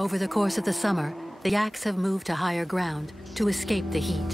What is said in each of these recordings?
Over the course of the summer, the yaks have moved to higher ground to escape the heat.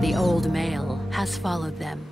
The old male has followed them.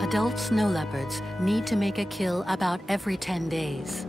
Adult snow leopards need to make a kill about every 10 days.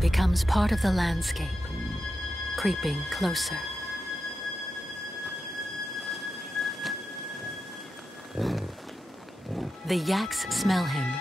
Becomes part of the landscape, creeping closer. The yaks smell him,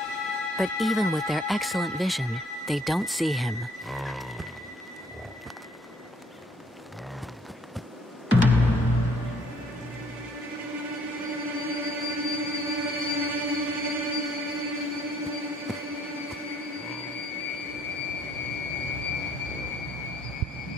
but even with their excellent vision, they don't see him.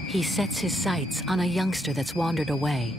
He sets his sights on a youngster that's wandered away.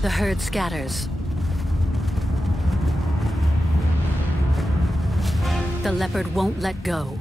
The herd scatters. The leopard won't let go.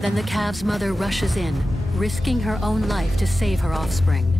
Then the calf's mother rushes in, risking her own life to save her offspring.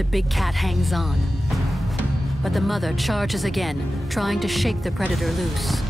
The big cat hangs on. But the mother charges again, trying to shake the predator loose.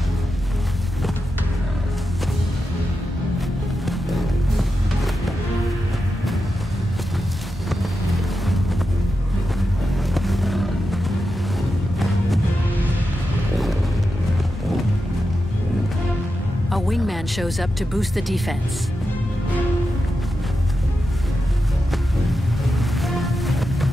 A wingman shows up to boost the defense.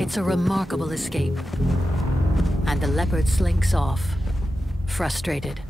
It's a remarkable escape. And the leopard slinks off, frustrated.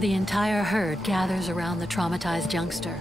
The entire herd gathers around the traumatized youngster.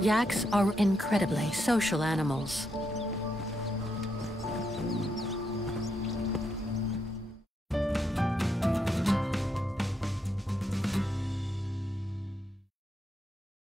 Yaks are incredibly social animals.